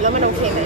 แล้วมันโอเคไหม